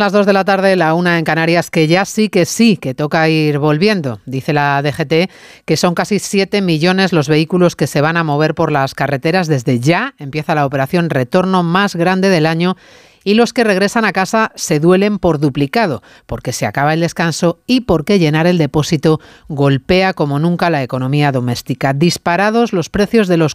Las dos de la tarde, la una en Canarias, que ya sí que sí, que toca ir volviendo. Dice la DGT que son casi 7 millones los vehículos que se van a mover por las carreteras. Desde ya empieza la operación retorno más grande del año y los que regresan a casa se duelen por duplicado, porque se acaba el descanso y porque llenar el depósito golpea como nunca la economía doméstica. Disparados los precios de los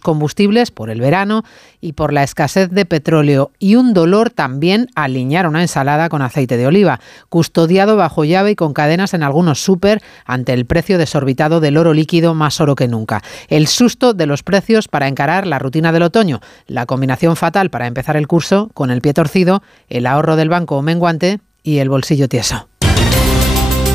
combustibles por el verano y por la escasez de petróleo y un dolor también aliñar una ensalada con aceite de oliva, custodiado bajo llave y con cadenas en algunos súper ante el precio desorbitado del oro líquido más oro que nunca. El susto de los precios para encarar la rutina del otoño, la combinación fatal para empezar el curso con el pie torcido el ahorro del banco menguante y el bolsillo tieso.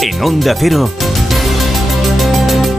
En Onda Cero,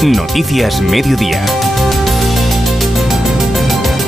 Noticias Mediodía.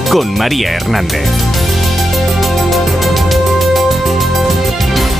Con María Hernández.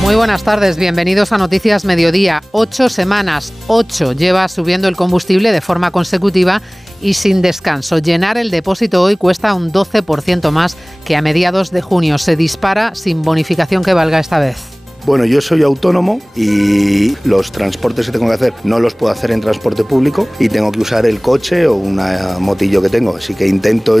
Muy buenas tardes, bienvenidos a Noticias Mediodía. Ocho semanas, ocho lleva subiendo el combustible de forma consecutiva y sin descanso. Llenar el depósito hoy cuesta un 12% más que a mediados de junio. Se dispara sin bonificación que valga esta vez. Bueno, yo soy autónomo y los transportes que tengo que hacer no los puedo hacer en transporte público y tengo que usar el coche o una motillo que tengo. Así que intento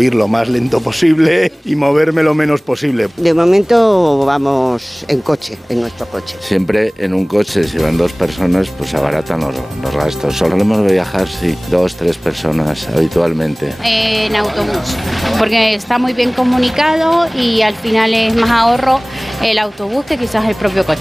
ir lo más lento posible y moverme lo menos posible. De momento vamos en coche, en nuestro coche. Siempre en un coche, si van dos personas, pues abaratan los, los gastos. Solemos viajar, sí, dos, tres personas habitualmente. En autobús, porque está muy bien comunicado y al final es más ahorro el autobús que quizás el propio coche.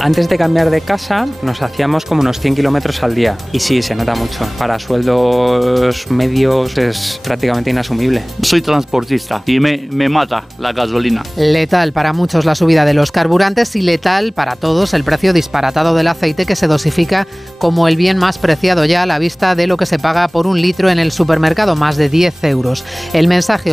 Antes de cambiar de casa nos hacíamos como unos 100 kilómetros al día y sí, se nota mucho. Para sueldos medios es prácticamente inasumible. Soy transportista y me, me mata la gasolina. Letal para muchos la subida de los carburantes y letal para todos el precio disparatado del aceite que se dosifica como el bien más preciado ya a la vista de lo que se paga por un litro en el supermercado, más de 10 euros. El mensaje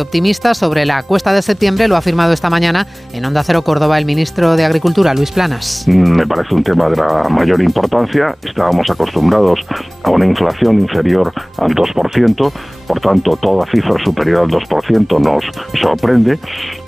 optimista sobre la cuesta de septiembre lo ha firmado esta mañana en Onda Cero Córdoba el ministro de Agricultura, Luis Planas. Me parece un tema de la mayor importancia. Estábamos acostumbrados a una inflación inferior al 2%, por tanto, toda cifra superior al 2% nos sorprende,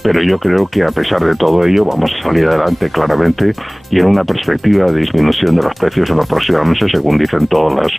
pero yo creo que a pesar de todo ello vamos a salir adelante claramente y en una perspectiva de disminución de los precios en los próximos meses, según dicen todas las,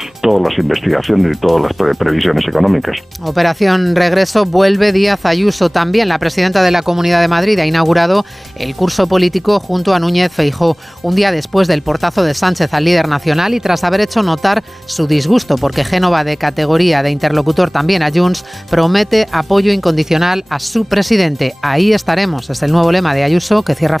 todas las investigaciones y todas las pre previsiones económicas. Operación Regreso vuelve Díaz Ayuso. También la presidenta de la Comunidad de Madrid ha inaugurado el curso político junto a Núñez Feijó, un día después del portazo de Sánchez al líder nacional y tras haber hecho notar su disgusto porque Génova de categoría de interlocutor también a Junts promete apoyo incondicional a su presidente. Ahí estaremos, es el nuevo lema de Ayuso que cierra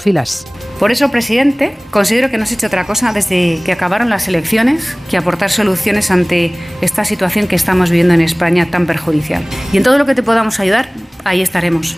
filas. Por eso, presidente, considero que no has hecho otra cosa desde que acabaron las elecciones que aportar soluciones ante esta situación que estamos viviendo en España tan perjudicial. Y en todo lo que te podamos ayudar, ahí estaremos.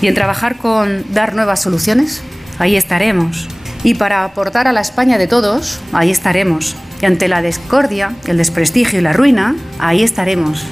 Y en trabajar con dar nuevas soluciones, ahí estaremos. Y para aportar a la España de todos, ahí estaremos. Y ante la discordia, el desprestigio y la ruina, ahí estaremos.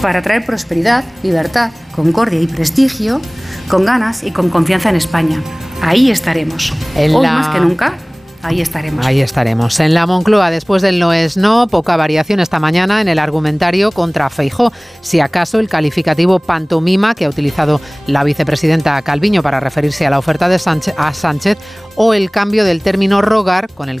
Para traer prosperidad, libertad, concordia y prestigio, con ganas y con confianza en España. Ahí estaremos. En Hoy la- más que nunca, ahí estaremos. Ahí estaremos. En la Moncloa, después del no es no, poca variación esta mañana en el argumentario contra Feijó. Si acaso el calificativo pantomima que ha utilizado la vicepresidenta Calviño para referirse a la oferta de Sánchez, a Sánchez o el cambio del término rogar, con el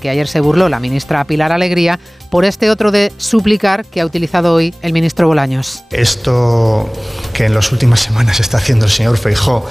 que ayer se burló la ministra Pilar Alegría, por este otro de suplicar que ha utilizado hoy el ministro Bolaños. Esto que en las últimas semanas está haciendo el señor Feijó,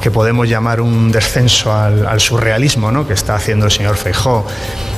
que podemos llamar un descenso al, al surrealismo, ¿no? que está haciendo el señor Feijó,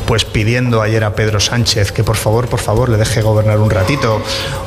pues pidiendo ayer a Pedro Sánchez que por favor, por favor, le deje gobernar un ratito,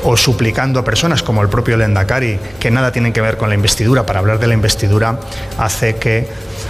o suplicando a personas como el propio Lendakari, que nada tienen que ver con la investidura, para hablar de la investidura, hace que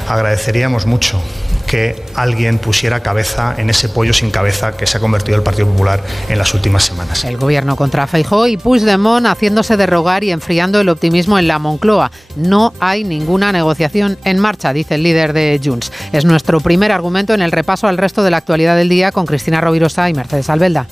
agradeceríamos mucho que alguien pusiera cabeza en ese pollo sin cabeza que se ha convertido el Partido Popular en las últimas semanas. El gobierno contra Feijó y Puigdemont haciéndose de rogar y enfriando el optimismo en la Moncloa. No hay ninguna negociación en marcha, dice el líder de Junts. Es nuestro primer argumento en el repaso al resto de la actualidad del día con Cristina Rovirosa y Mercedes Albelda.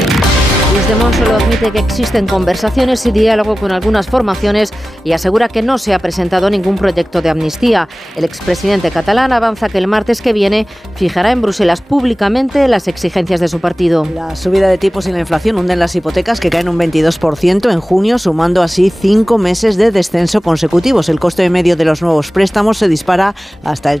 Puigdemont solo admite que existen conversaciones y diálogo con algunas formaciones y asegura que no se ha presentado ningún proyecto de amnistía. El expresidente catalán avanza que el martes que viene fijará en Bruselas públicamente las exigencias de su partido. La subida de tipos y la inflación hunden las hipotecas que caen un 22% en junio, sumando así cinco meses de descenso consecutivos. El coste medio de los nuevos préstamos se dispara hasta el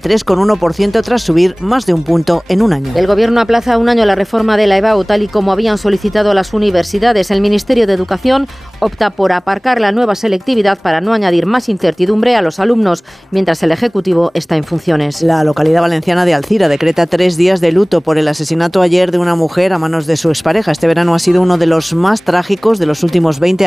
3,1% tras subir más de un punto en un año. El gobierno aplaza un año la reforma de la EBAU tal y como habían solicitado las universidades. El Ministerio de Educación opta por aparcar la nueva selectividad para no añadir más incertidumbre a los alumnos, mientras el Ejecutivo está en funciones. La localidad valenciana de Alcira decreta tres días de luto por el asesinato ayer de una mujer a manos de su expareja. Este verano ha sido uno de los más trágicos de los últimos 20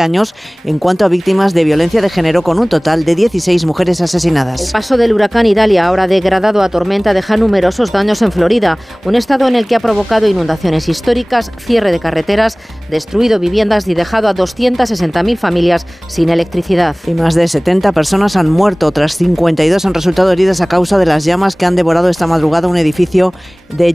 años en cuanto a víctimas de violencia de género, con un total de 16 mujeres asesinadas. El paso del huracán Idalia, ahora degradado a tormenta, deja numerosos daños en Florida, un estado en el que ha provocado inundaciones históricas, cierre de carreteras, destruido viviendas y dejado a 260.000 familias sin electricidad. Y más de 70 personas han muerto, otras 52 han resultado heridas a causa de las llamas que han devorado esta madrugada un edificio de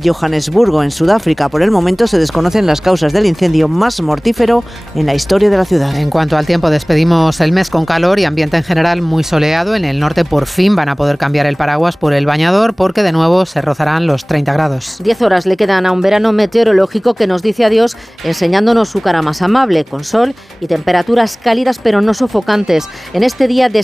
Johannesburgo, en Sudáfrica. Por el momento se desconocen las causas del incendio más mortífero en la historia de la ciudad. En cuanto al tiempo, despedimos el mes con calor y ambiente en general muy soleado. En el norte por fin van a poder cambiar el paraguas por el bañador porque de nuevo se rozarán los 30 grados. Diez horas le quedan a un verano meteorológico que nos dice adiós enseñándonos su cara más amable, con sol y temperaturas cálidas pero no sofocantes. En este día de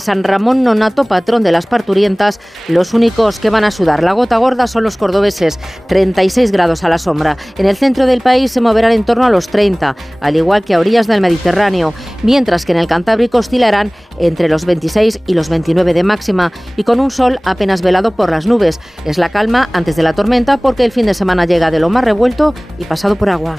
San Ramón Nonato, patrón de las parturientas, los únicos que van a sudar la gota gorda son los cordobeses, 36 grados a la sombra. En el centro del país se moverán en torno a los 30, al igual que a orillas del Mediterráneo, mientras que en el Cantábrico oscilarán entre los 26 y los 29 de máxima y con un sol apenas velado por las nubes. Es la calma antes de la tormenta porque el fin de semana llega de lo más revuelto y pasado por agua.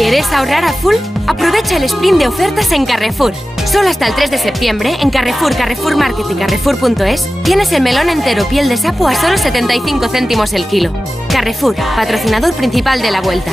¿Quieres ahorrar a full? Aprovecha el sprint de ofertas en Carrefour. Solo hasta el 3 de septiembre en Carrefour, Carrefour Market y Carrefour.es tienes el melón entero piel de sapo a solo 75 céntimos el kilo. Carrefour, patrocinador principal de la vuelta.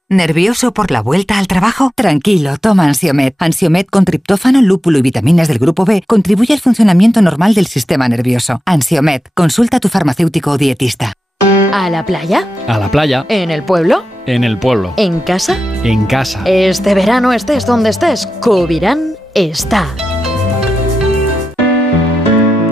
¿Nervioso por la vuelta al trabajo? Tranquilo, toma Ansiomet. Ansiomet con triptófano, lúpulo y vitaminas del grupo B contribuye al funcionamiento normal del sistema nervioso. Ansiomet, consulta a tu farmacéutico o dietista. ¿A la playa? A la playa. ¿En el pueblo? En el pueblo. ¿En casa? En casa. Este verano estés donde estés, Cubirán está.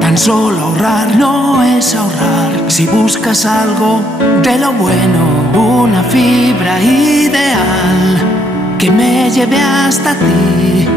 Tan solo ahorrar no es ahorrar. Si buscas algo de lo bueno, una fibra ideal que me lleve hasta ti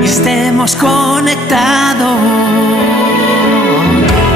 y estemos conectados.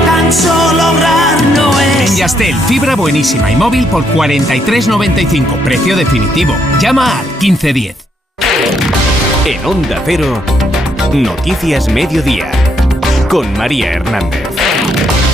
Tan solo no es. En Yastel, fibra buenísima y móvil por 43.95, precio definitivo. Llama al 1510. En Onda Cero, Noticias Mediodía, con María Hernández.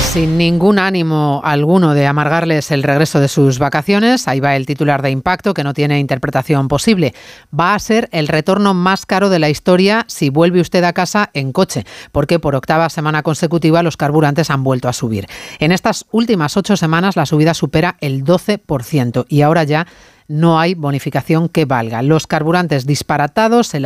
Sin ningún ánimo alguno de amargarles el regreso de sus vacaciones, ahí va el titular de impacto que no tiene interpretación posible. Va a ser el retorno más caro de la historia si vuelve usted a casa en coche, porque por octava semana consecutiva los carburantes han vuelto a subir. En estas últimas ocho semanas la subida supera el 12% y ahora ya no hay bonificación que valga. Los carburantes disparatados, el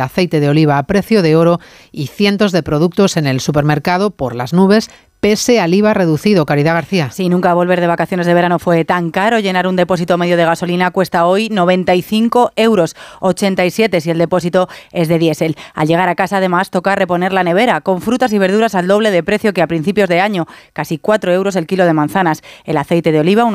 aceite de oliva a precio de oro y cientos de productos en el supermercado por las nubes pese al IVA reducido. Caridad García. Sí, nunca volver de vacaciones de verano fue tan caro. Llenar un depósito medio de gasolina cuesta hoy 95 euros, 87 si el depósito es de diésel. Al llegar a casa, además, toca reponer la nevera con frutas y verduras al doble de precio que a principios de año, casi 4 euros el kilo de manzanas. El aceite de oliva un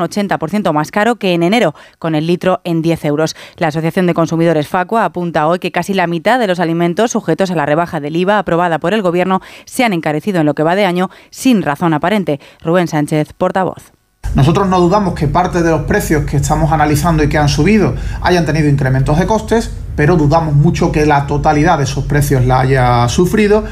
80% más caro que en enero, con el litro en 10 euros. La Asociación de Consumidores Facua apunta hoy que casi la mitad de los alimentos sujetos a la rebaja del IVA aprobada por el Gobierno se han encarecido en lo que va de año sin razón aparente. Rubén Sánchez, portavoz. Nosotros no dudamos que parte de los precios que estamos analizando y que han subido hayan tenido incrementos de costes, pero dudamos mucho que la totalidad de esos precios la haya sufrido,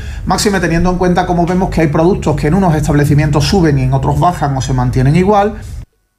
máxime teniendo en cuenta cómo vemos que hay productos que en unos establecimientos suben y en otros bajan o se mantienen igual.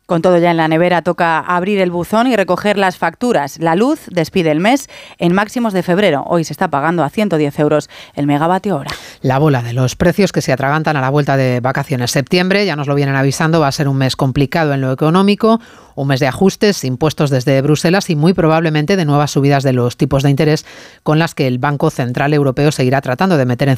Con todo ya en la nevera, toca abrir el buzón y recoger las facturas. La luz despide el mes en máximos de febrero. Hoy se está pagando a 110 euros el megavatio hora. La bola de los precios que se atragantan a la vuelta de vacaciones. Septiembre, ya nos lo vienen avisando, va a ser un mes complicado en lo económico, un mes de ajustes, impuestos desde Bruselas y muy probablemente de nuevas subidas de los tipos de interés con las que el Banco Central Europeo seguirá tratando de meter en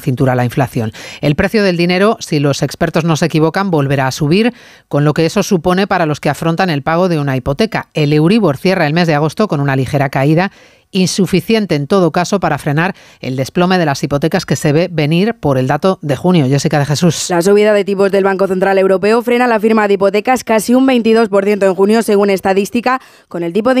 cintura la inflación. El precio del dinero, si los expertos no se equivocan, volverá a subir, con lo que eso supone para los que afrontan el pago de una hipoteca. El Euribor cierra el mes de agosto con una ligera caída insuficiente en todo caso para frenar el desplome de las hipotecas que se ve venir por el dato de junio. Jessica de Jesús. La subida de tipos del Banco Central Europeo frena la firma de hipotecas casi un 22% en junio, según estadística, con el tipo de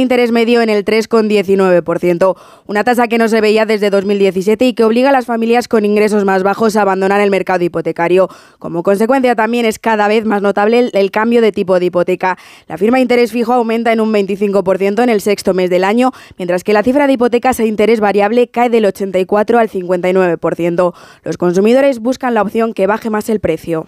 interés medio en el 3,19%. Una tasa que no se veía desde 2017 y que obliga a las familias con ingresos más bajos a abandonar el mercado hipotecario. Como consecuencia, también es cada vez más notable el, el cambio de tipo de hipoteca. La firma de interés fijo aumenta en un 25% en el sexto mes del año, mientras que la cifra de hipotecas a interés variable cae del 84 al 59%. Los consumidores buscan la opción que baje más el precio.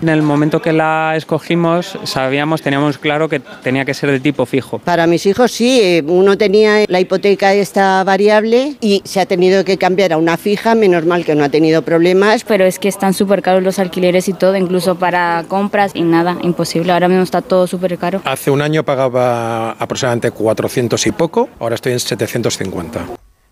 En el momento que la escogimos, sabíamos, teníamos claro que tenía que ser de tipo fijo. Para mis hijos sí, eh, uno tenía la hipoteca esta variable y se ha tenido que cambiar a una fija, menos mal que no ha tenido problemas. Pero es que están súper caros los alquileres y todo, incluso para compras y nada, imposible. Ahora mismo está todo súper caro. Hace un año pagaba aproximadamente 400 y poco, ahora estoy en 750.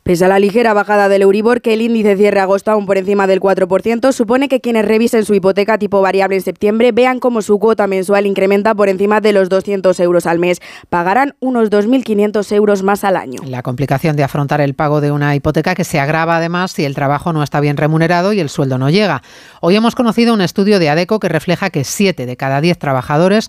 Pese a la ligera bajada del Euribor, que el índice cierre agosto aún por encima del 4%, supone que quienes revisen su hipoteca tipo variable en septiembre vean cómo su cuota mensual incrementa por encima de los 200 euros al mes. Pagarán unos 2.500 euros más al año. La complicación de afrontar el pago de una hipoteca que se agrava además si el trabajo no está bien remunerado y el sueldo no llega. Hoy hemos conocido un estudio de ADECO que refleja que 7 de cada 10 trabajadores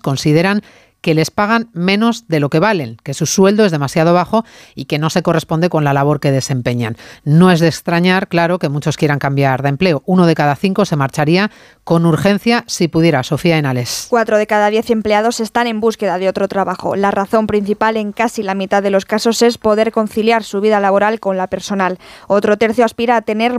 consideran que les pagan menos de lo que valen, que su sueldo es demasiado bajo y que no se corresponde con la labor que desempeñan. No es de extrañar, claro, que muchos quieran cambiar de empleo. Uno de cada cinco se marcharía con urgencia si pudiera. Sofía Enales. Cuatro de cada diez empleados están en búsqueda de otro trabajo. La razón principal en casi la mitad de los casos es poder conciliar su vida laboral con la personal. Otro tercio aspira a tener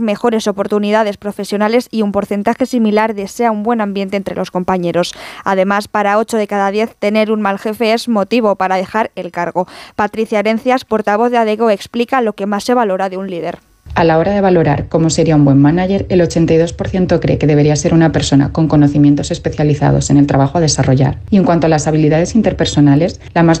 mejores oportunidades profesionales y un porcentaje similar desea un buen ambiente entre los compañeros. Además, para ocho de cada diez, tener un mal jefe es motivo para dejar el cargo. Patricia Herencias, portavoz de ADEGO, explica lo que más se valora de un líder. A la hora de valorar cómo sería un buen manager, el 82% cree que debería ser una persona con conocimientos especializados en el trabajo a desarrollar. Y en cuanto a las habilidades interpersonales, la más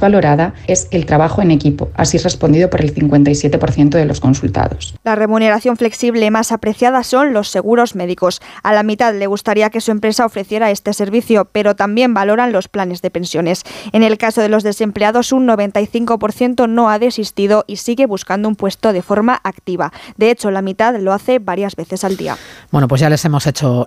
valorada es el trabajo en equipo, así respondido por el 57% de los consultados. La remuneración flexible más apreciada son los seguros médicos. A la mitad le gustaría que su empresa ofreciera este servicio, pero también valoran los planes de pensiones. En el caso de los desempleados, un 95% no ha desistido y sigue buscando un puesto de forma activa. De hecho, la mitad lo hace varias veces al día. Bueno, pues ya les hemos hecho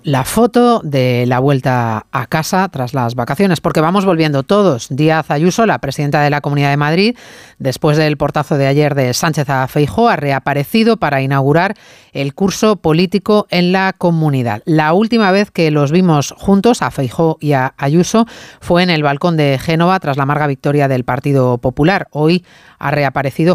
la foto de la vuelta a casa tras las vacaciones, porque vamos volviendo todos. Díaz Ayuso, la presidenta de la Comunidad de Madrid, después del portazo de ayer de Sánchez a Feijó, ha reaparecido para inaugurar el curso político en la comunidad. La última vez que los vimos juntos, a Feijó y a Ayuso, fue en el balcón de Génova tras la amarga victoria del Partido Popular. Hoy ha reaparecido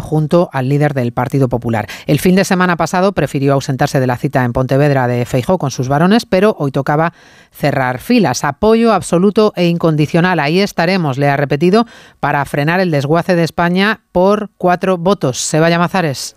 junto al líder del Partido Popular. El fin de semana pasado prefirió ausentarse de la cita en Pontevedra de Feijó con sus varones, pero hoy tocaba cerrar filas. Apoyo absoluto e incondicional. Ahí estaremos, le ha repetido, para frenar el desguace de España por cuatro votos. Se vaya Mazares.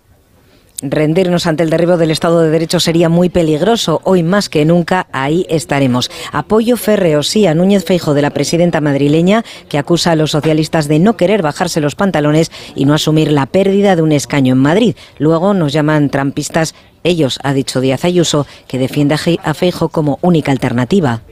Rendirnos ante el derribo del Estado de Derecho sería muy peligroso. Hoy más que nunca ahí estaremos. Apoyo férreo sí a Núñez Feijo de la presidenta madrileña que acusa a los socialistas de no querer bajarse los pantalones y no asumir la pérdida de un escaño en Madrid. Luego nos llaman trampistas. Ellos, ha dicho Díaz Ayuso, que defiende a Feijo como única alternativa.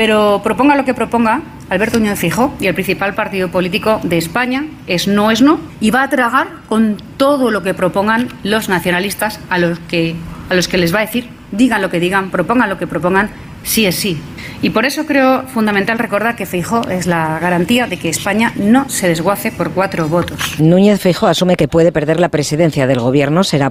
Pero proponga lo que proponga, Alberto Núñez Fijo y el principal partido político de España es no es no y va a tragar con todo lo que propongan los nacionalistas a los que a los que les va a decir digan lo que digan, propongan lo que propongan, sí es sí. Y por eso creo fundamental recordar que Feijó es la garantía de que España no se desguace por cuatro votos. Núñez Feijó asume que puede perder la presidencia del gobierno será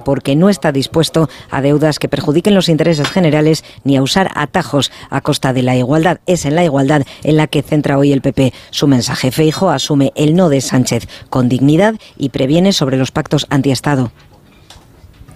porque no está dispuesto a deudas que perjudiquen los intereses generales ni a usar atajos a costa de la igualdad. Es en la igualdad en la que centra hoy el PP su mensaje. Feijó asume el no de Sánchez con dignidad y previene sobre los pactos antiestado.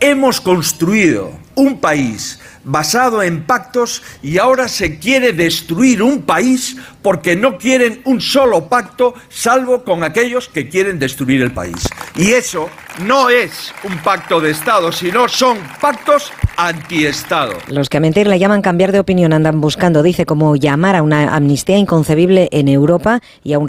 Hemos construido un país basado en pactos y ahora se quiere destruir un país porque no quieren un solo pacto salvo con aquellos que quieren destruir el país. Y eso no es un pacto de Estado, sino son pactos anti-Estado. Los que a mentir le llaman cambiar de opinión andan buscando, dice, como llamar a una amnistía inconcebible en Europa y a un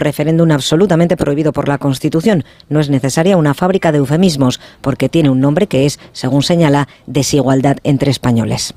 referéndum absolutamente prohibido por la Constitución. No es necesaria una fábrica de eufemismos, porque tiene un nombre que es, según señala, desigualdad entre españoles.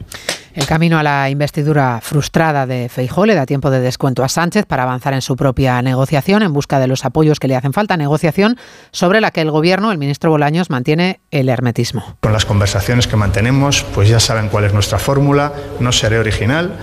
El camino a la investidura frustrada de Feijó le da tiempo de descuento a Sánchez para avanzar en su propia negociación en busca de los apoyos que le hacen falta. Negociación sobre la que el gobierno, el ministro Bolaños, mantiene el hermetismo. Con las conversaciones que mantenemos, pues ya saben cuál es nuestra fórmula. No seré original.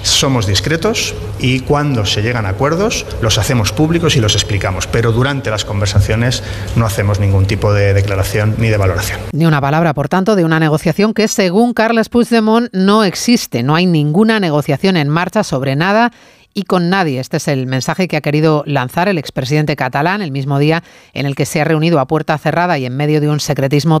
Somos discretos y cuando se llegan a acuerdos los hacemos públicos y los explicamos, pero durante las conversaciones no hacemos ningún tipo de declaración ni de valoración. Ni una palabra, por tanto, de una negociación que, según Carles Puigdemont, no existe. No hay ninguna negociación en marcha sobre nada y con nadie. Este es el mensaje que ha querido lanzar el expresidente catalán el mismo día en el que se ha reunido a puerta cerrada y en medio de un secretismo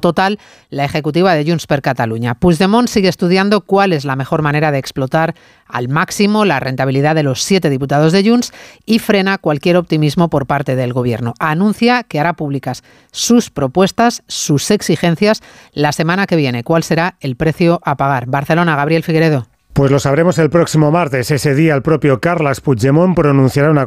total la ejecutiva de Junts per Catalunya. Puigdemont sigue estudiando cuál es la mejor manera de explotar al máximo la rentabilidad de los siete diputados de Junts y frena cualquier optimismo por parte del gobierno. Anuncia que hará públicas sus propuestas, sus exigencias la semana que viene. ¿Cuál será el precio a pagar? Barcelona, Gabriel Figueredo. Pues lo sabremos el próximo martes. Ese día el propio Carles Puigdemont pronunciará una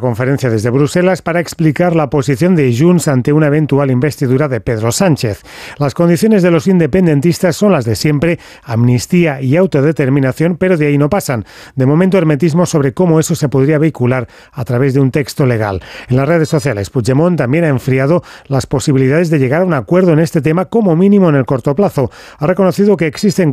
conferencia desde Bruselas para explicar la posición de Junts ante una eventual investidura de Pedro Sánchez. Las condiciones de los independentistas son las de siempre, amnistía y autodeterminación, pero de ahí no pasan. De momento hermetismo sobre cómo eso se podría vehicular a través de un texto legal. En las redes sociales, Puigdemont también ha enfriado las posibilidades de llegar a un acuerdo en este tema como mínimo en el corto plazo. Ha reconocido que existen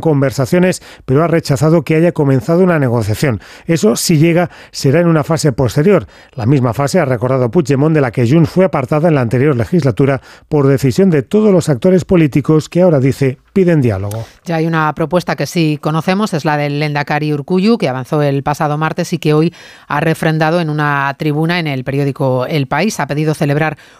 conversaciones, pero ha rechazado que haya comenzado una negociación. Eso, si llega, será en una fase posterior. La misma fase ha recordado Puigdemont de la que Junts fue apartada en la anterior legislatura por decisión de todos los actores políticos que ahora dice piden diálogo. Ya hay una propuesta que sí conocemos, es la del Lendakari Urcuyu, que avanzó el pasado martes y que hoy ha refrendado en una tribuna en el periódico El País. Ha pedido celebrar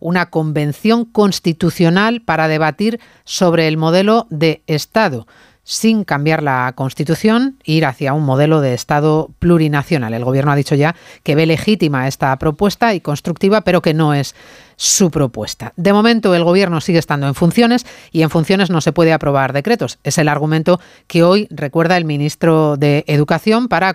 una convención constitucional para debatir sobre el modelo de Estado sin cambiar la Constitución, ir hacia un modelo de Estado plurinacional. El Gobierno ha dicho ya que ve legítima esta propuesta y constructiva, pero que no es su propuesta. De momento, el Gobierno sigue estando en funciones y en funciones no se puede aprobar decretos. Es el argumento que hoy recuerda el ministro de Educación para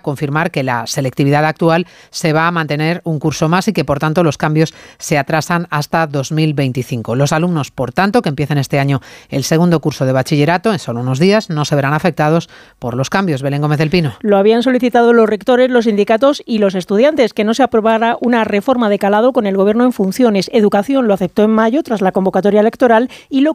confirmar que la selectividad actual se va a mantener un curso más y que, por tanto, los cambios se atrasan hasta 2025. Los alumnos, por tanto, que empiecen este año el segundo curso de bachillerato, en solo unos días, no se verán afectados por los cambios. Belén Gómez del Pino. Lo habían solicitado los rectores, los sindicatos y los estudiantes, que no se aprobara una reforma de calado con el Gobierno en funciones. Educación lo aceptó en mayo tras la convocatoria electoral y lo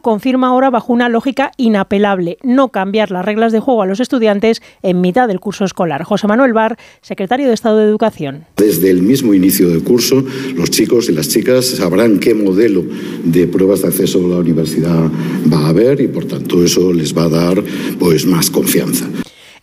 confirma ahora bajo una lógica inapelable, no cambiar las reglas de juego a los estudiantes en mitad del curso escolar. José Manuel Bar, secretario de Estado de Educación. Desde el mismo inicio del curso, los chicos y las chicas sabrán qué modelo de pruebas de acceso a la universidad va a haber y por tanto eso les va a dar pues más confianza.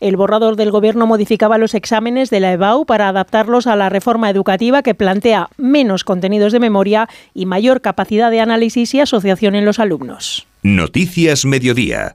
El borrador del Gobierno modificaba los exámenes de la EBAU para adaptarlos a la reforma educativa que plantea menos contenidos de memoria y mayor capacidad de análisis y asociación en los alumnos. Noticias Mediodía.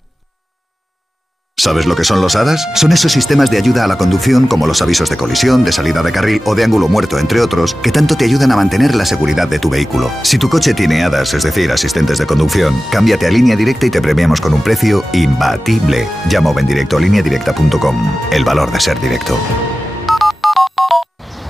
¿Sabes lo que son los HADAS? Son esos sistemas de ayuda a la conducción como los avisos de colisión, de salida de carril o de ángulo muerto, entre otros, que tanto te ayudan a mantener la seguridad de tu vehículo. Si tu coche tiene HADAS, es decir, asistentes de conducción, cámbiate a línea directa y te premiamos con un precio imbatible. Llama o ven directo a lineadirecta.com. El valor de ser directo.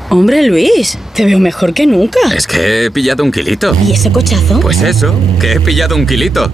Hombre Luis, te veo mejor que nunca. Es que he pillado un kilito. ¿Y ese cochazo? Pues eso, que he pillado un kilito.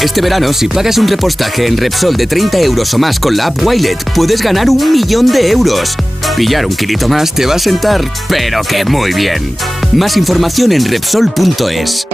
Este verano, si pagas un repostaje en Repsol de 30 euros o más con la app Wilet, puedes ganar un millón de euros. Pillar un kilito más te va a sentar, pero que muy bien. Más información en Repsol.es.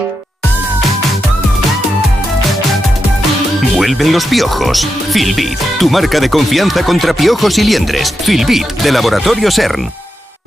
Vuelven los piojos. Filbit, tu marca de confianza contra piojos y liendres. Filbit, de Laboratorio CERN.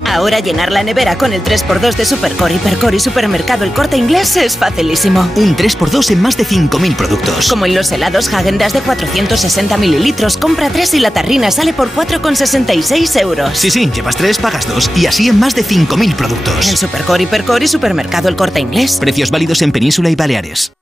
Ahora llenar la nevera con el 3x2 de Supercore, Hipercore y Supermercado El Corte Inglés es facilísimo. Un 3x2 en más de 5.000 productos. Como en los helados Häagen-Dazs de 460 mililitros, compra 3 y la tarrina sale por 4,66 euros. Sí, sí, llevas 3, pagas 2 y así en más de 5.000 productos. En Supercore, Hipercore y Supermercado El Corte Inglés. Precios válidos en Península y Baleares.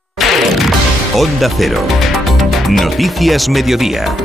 Onda Cero. Noticias Mediodía.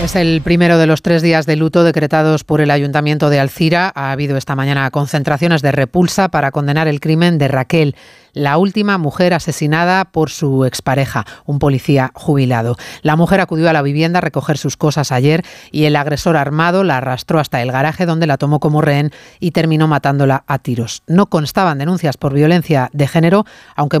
Es el primero de los tres días de luto decretados por el Ayuntamiento de Alcira. Ha habido esta mañana concentraciones de repulsa para condenar el crimen de Raquel, la última mujer asesinada por su expareja, un policía jubilado. La mujer acudió a la vivienda a recoger sus cosas ayer y el agresor armado la arrastró hasta el garaje donde la tomó como rehén y terminó matándola a tiros. No constaban denuncias por violencia de género, aunque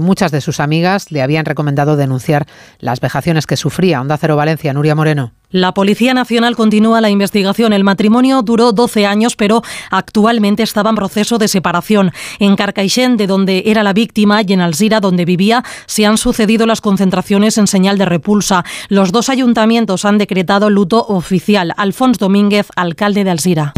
muchas de sus amigas le habían recomendado denunciar las vejaciones que sufría. Onda Cero Valencia, Nuria Moreno. La Policía Nacional continúa la investigación. El matrimonio duró 12 años, pero actualmente estaba en proceso de separación. En Carcaixent, de donde era la víctima, y en Alzira, donde vivía, se han sucedido las concentraciones en señal de repulsa. Los dos ayuntamientos han decretado luto oficial. Alfons Domínguez, alcalde de Alzira.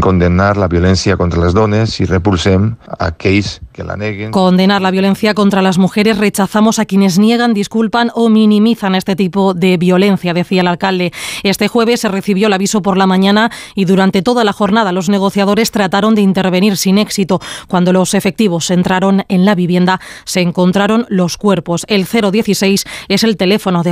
Condenar la violencia contra las dones y repulsem a aquells que la neguen. Condenar la violencia contra las mujeres. Rechazamos a quienes niegan, disculpan o minimizan este tipo de violencia, decía el alcalde. Este jueves se recibió el aviso por la mañana y durante toda la jornada los negociadores trataron de intervenir sin éxito. Cuando los efectivos entraron en la vivienda se encontraron los cuerpos. El 016 es el teléfono de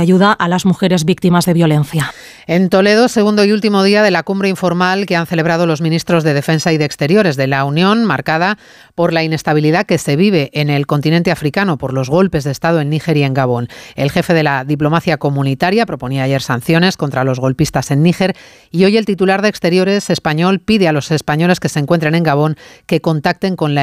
ayuda a las mujeres víctimas de violencia. En Toledo, segundo y último día de la cumbre informal que han celebrado los ministros de Defensa y de Exteriores de la Unión, marcada por la inestabilidad que se vive en el continente africano por los golpes de Estado en Níger y en Gabón. El jefe de la diplomacia comunitaria proponía ayer sanciones contra los golpistas en Níger y hoy el titular de Exteriores español pide a los españoles que se encuentren en Gabón que contacten con la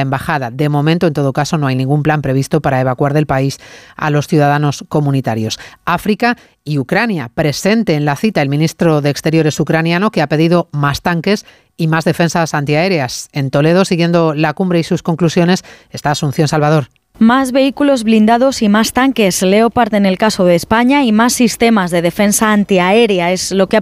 embajada. De momento, en todo caso, no hay ningún plan previsto para evacuar del país a los ciudadanos comunitarios. África y Ucrania. Presente en la cita el ministro de Exteriores ucraniano que ha pedido más tanques y más defensas antiaéreas. En Toledo, siguiendo la cumbre y sus conclusiones, está Asunción Salvador. Más vehículos blindados y más tanques Leopard en el caso de España y más sistemas de defensa antiaérea es lo que ha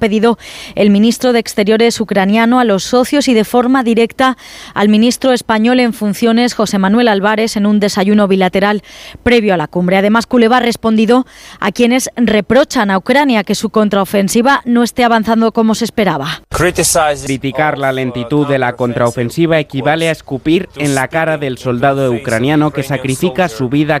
pedido el ministro de Exteriores ucraniano a los socios y de forma directa al ministro español en funciones José Manuel Álvarez en un desayuno bilateral previo a la cumbre. Además, Kuleva ha respondido a quienes reprochan a Ucrania que su contraofensiva no esté avanzando como se esperaba. Criticar la lentitud de la contraofensiva equivale a escupir en la cara del soldado ucraniano que sacrifica su vida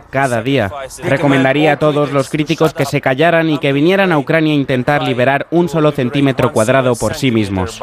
cada día. Recomendaría a todos los críticos que se callaran y que vinieran a Ucrania a intentar liberar un solo centímetro cuadrado por sí mismos.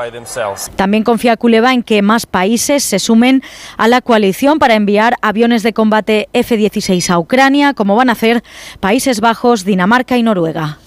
También confía Kuleva en que más países se sumen a la coalición para enviar aviones de combate F-16 a Ucrania, como van a hacer Países Bajos, Dinamarca y Noruega.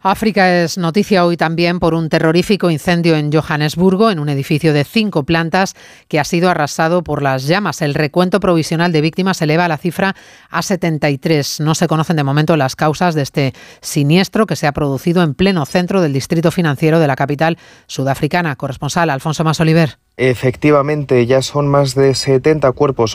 África es noticia hoy también por un terrorífico incendio en Johannesburgo, en un edificio de cinco plantas que ha sido arrasado por las llamas. El recuento provisional de víctimas eleva la cifra a 73. No se conocen de momento las causas de este siniestro que se ha producido en pleno centro del distrito financiero de la capital sudafricana. Corresponsal Alfonso Masoliver. Efectivamente, ya son más de 70 cuerpos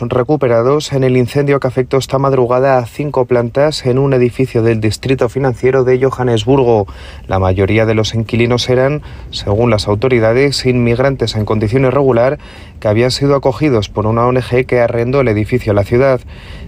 recuperados en el incendio que afectó esta madrugada a cinco plantas en un edificio del distrito financiero de Johannesburgo. La mayoría de los inquilinos eran, según las autoridades, inmigrantes en condición irregular que habían sido acogidos por una ONG que arrendó el edificio a la ciudad.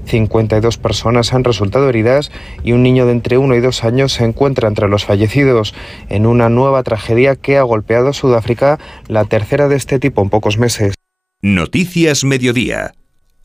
52 personas han resultado heridas y un niño de entre uno y dos años se encuentra entre los fallecidos en una nueva tragedia que ha golpeado Sudáfrica, la tercera de este tipo en pocos meses. Noticias Mediodía.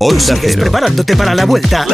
Sigues preparándote para la vuelta.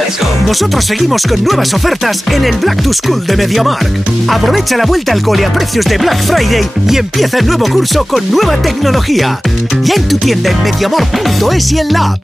Nosotros seguimos con nuevas ofertas en el Black to School de MediaMark. Aprovecha la vuelta al cole a precios de Black Friday y empieza el nuevo curso con nueva tecnología. Ya en tu tienda en mediamark.es y en la app.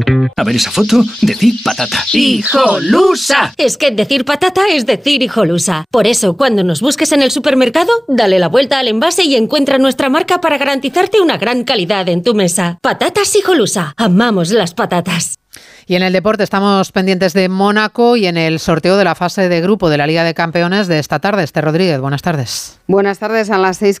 A ver esa foto, decir patata. ¡Hijolusa! Es que decir patata es decir hijolusa. Por eso, cuando nos busques en el supermercado, dale la vuelta al envase y encuentra nuestra marca para garantizarte una gran calidad en tu mesa. Patatas hijolusa. Amamos las patatas. Yes. Y en el deporte estamos pendientes de Mónaco y en el sorteo de la fase de grupo de la Liga de Campeones de esta tarde. Este Rodríguez, buenas tardes. Buenas tardes. A las seis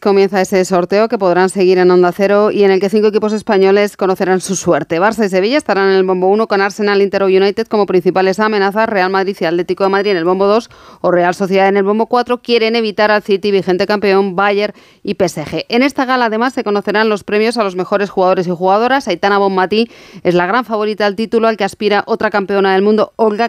comienza ese sorteo que podrán seguir en Onda Cero y en el que cinco equipos españoles conocerán su suerte. Barça y Sevilla estarán en el bombo 1 con Arsenal, Inter o United como principales amenazas. Real Madrid y Atlético de Madrid en el bombo 2 o Real Sociedad en el bombo 4 quieren evitar al City, vigente campeón, Bayern y PSG. En esta gala además se conocerán los premios a los mejores jugadores y jugadoras. Aitana Bonmatí es la gran favorita al título al que aspira otra campeona del mundo, Olga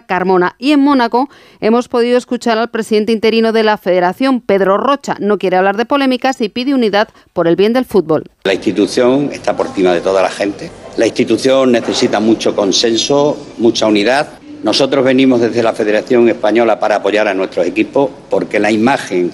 Carmona. Y en Mónaco hemos podido escuchar al presidente interino de la federación, Pedro Rocha. No quiere hablar de polémicas y pide unidad por el bien del fútbol. La institución está por encima de toda la gente. La institución necesita mucho consenso, mucha unidad. Nosotros venimos desde la Federación Española para apoyar a nuestros equipos porque la imagen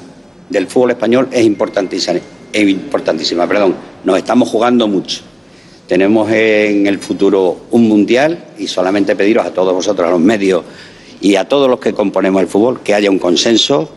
del fútbol español es importantísima es importantísima, perdón, nos estamos jugando mucho. Tenemos en el futuro un mundial y solamente pediros a todos vosotros, a los medios y a todos los que componemos el fútbol, que haya un consenso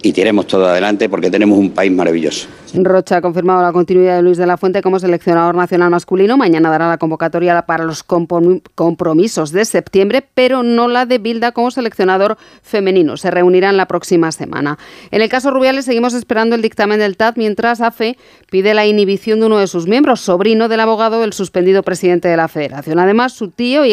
y tiremos todo adelante porque tenemos un país maravilloso. Rocha ha confirmado la continuidad de Luis de la Fuente como seleccionador nacional masculino. Mañana dará la convocatoria para los compromisos de septiembre, pero no la de Bilda como seleccionador femenino. Se reunirán la próxima semana. En el caso Rubiales seguimos esperando el dictamen del TAT mientras AFE pide la inhibición de uno de sus miembros, sobrino del abogado del suspendido presidente de la Federación. Además, su tío y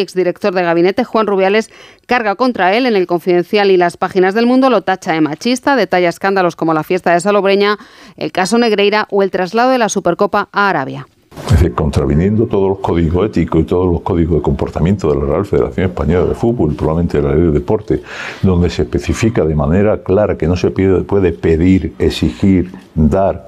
exdirector de gabinete, Juan Rubiales, carga contra él en el Confidencial y las páginas del mundo, lo tacha de machista, detalla escándalos como la fiesta de Salobreña, el caso Negreira o el traslado de la Supercopa a Arabia. Es decir, contraviniendo todos los códigos éticos y todos los códigos de comportamiento de la Real Federación Española de Fútbol probablemente de la Ley de Deporte, donde se especifica de manera clara que no se puede pedir, exigir, dar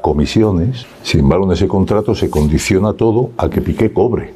comisiones, sin embargo en ese contrato se condiciona todo a que Piqué cobre.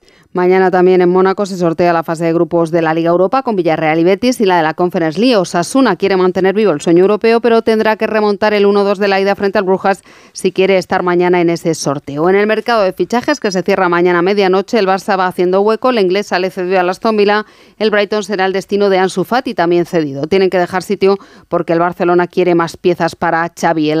Mañana también en Mónaco se sortea la fase de grupos de la Liga Europa con Villarreal y Betis y la de la Conference League. Osasuna quiere mantener vivo el sueño europeo, pero tendrá que remontar el 1-2 de la ida frente al Brujas si quiere estar mañana en ese sorteo. En el mercado de fichajes que se cierra mañana a medianoche, el Barça va haciendo hueco, el inglés sale cedido a Aston Villa, el Brighton será el destino de Ansu Fati también cedido. Tienen que dejar sitio porque el Barcelona quiere más piezas para Xavi. El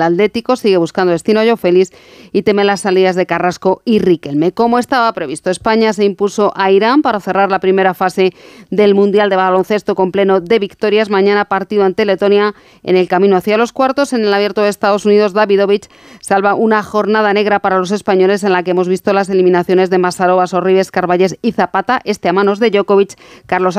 Atlético sigue buscando destino a Joe Félix y teme las salidas de Carrasco y Riquelme. Como estaba previsto, España se puso a Irán para cerrar la primera fase del Mundial de Baloncesto con pleno de victorias. Mañana partido ante Letonia en el camino hacia los cuartos. En el abierto de Estados Unidos, Davidovich salva una jornada negra para los españoles en la que hemos visto las eliminaciones de Masarova, Sorribes, Carballes y Zapata. Este a manos de Djokovic. Carlos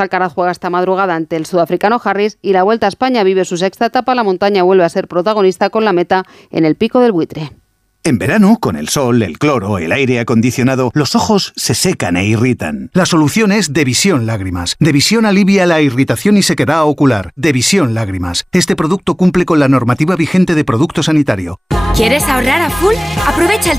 Alcaraz juega esta madrugada ante el sudafricano Harris y la Vuelta a España vive su sexta etapa. La montaña vuelve a ser protagonista con la meta en el pico del buitre. En verano, con el sol, el cloro, el aire acondicionado, los ojos se secan e irritan. La solución es Devisión Lágrimas. Devisión alivia la irritación y sequedad ocular. Devisión Lágrimas. Este producto cumple con la normativa vigente de producto sanitario. ¿Quieres ahorrar a full? Aprovecha el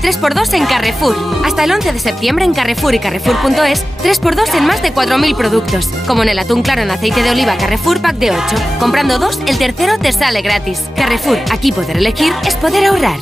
3x2 en Carrefour. Hasta el 11 de septiembre en Carrefour y Carrefour.es, 3x2 en más de 4.000 productos. Como en el atún claro en aceite de oliva Carrefour Pack de 8. Comprando dos, el tercero te sale gratis. Carrefour, aquí poder elegir es poder ahorrar.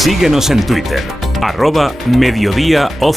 Síguenos en Twitter, arroba mediodíaoc.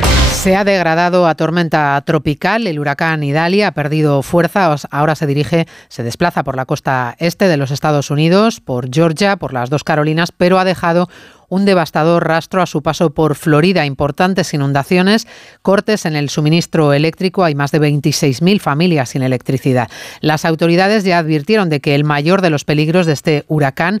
Se ha degradado a tormenta tropical. El huracán Idalia ha perdido fuerza. Ahora se dirige, se desplaza por la costa este de los Estados Unidos, por Georgia, por las dos Carolinas, pero ha dejado un devastador rastro a su paso por Florida, importantes inundaciones, cortes en el suministro eléctrico, hay más de 26.000 familias sin electricidad. Las autoridades ya advirtieron de que el mayor de los peligros de este huracán,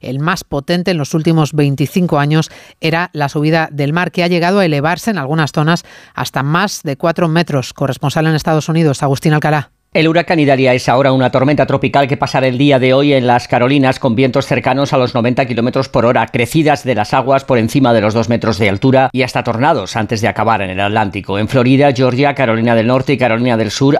el más potente en los últimos 25 años, era la subida del mar, que ha llegado a elevarse en algunas zonas hasta más de 4 metros. Corresponsal en Estados Unidos, Agustín Alcalá. El huracán Idalia es ahora una tormenta tropical que pasará el día de hoy en las Carolinas con vientos cercanos a los 90 kilómetros por hora, crecidas de las aguas por encima de los 2 metros de altura y hasta tornados antes de acabar en el Atlántico. En Florida, Georgia, Carolina del Norte y Carolina del Sur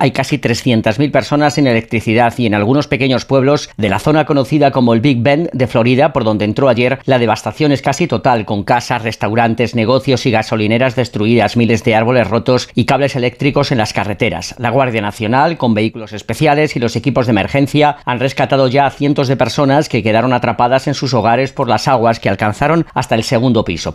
hay casi 300.000 personas sin electricidad y en algunos pequeños pueblos de la zona conocida como el Big Bend de Florida, por donde entró ayer, la devastación es casi total, con casas, restaurantes, negocios y gasolineras destruidas, miles de árboles rotos y cables eléctricos en las carreteras. La Guardia Nacional, con vehículos especiales y los equipos de emergencia han rescatado ya a cientos de personas que quedaron atrapadas en sus hogares por las aguas que alcanzaron hasta el segundo piso.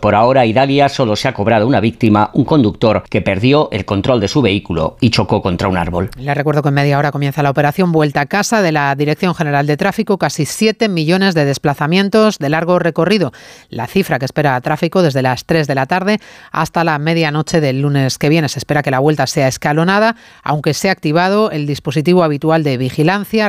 Por ahora, Italia solo se ha cobrado una víctima, un conductor que perdió el control de su vehículo y chocó contra un árbol. Les recuerdo que en media hora comienza la operación Vuelta a Casa de la Dirección General de Tráfico, casi 7 millones de desplazamientos de largo recorrido. La cifra que espera tráfico desde las 3 de la tarde hasta la medianoche del lunes que viene. Se espera que la vuelta sea escalonada, aunque se ha activado el dispositivo habitual de vigilancia,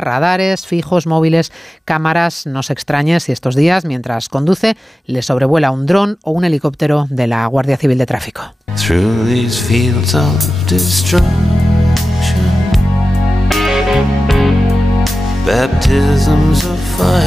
radares, fijos, móviles, cámaras. No se extrañe si estos días, mientras conduce, le sobrevuela un dron o un helicóptero de la Guardia Civil de Tráfico.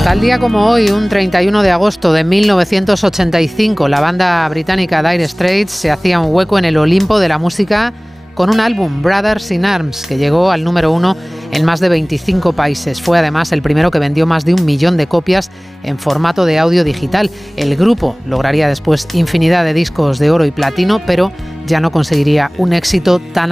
Tal día como hoy, un 31 de agosto de 1985, la banda británica Dire Straits se hacía un hueco en el Olimpo de la música con un álbum, Brothers in Arms, que llegó al número uno en más de 25 países. Fue además el primero que vendió más de un millón de copias en formato de audio digital. El grupo lograría después infinidad de discos de oro y platino, pero ya no conseguiría un éxito tan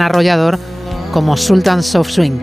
arrollador como Sultans of Swing.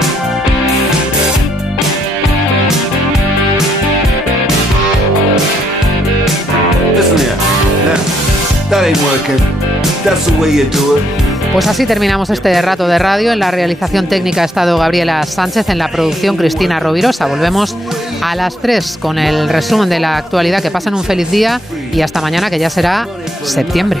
Pues así terminamos este rato de radio. En la realización técnica ha estado Gabriela Sánchez, en la producción Cristina Rovirosa. Volvemos a las 3 con el resumen de la actualidad. Que pasen un feliz día y hasta mañana, que ya será septiembre.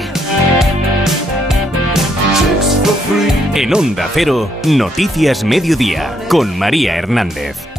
En Onda Cero, Noticias Mediodía, con María Hernández.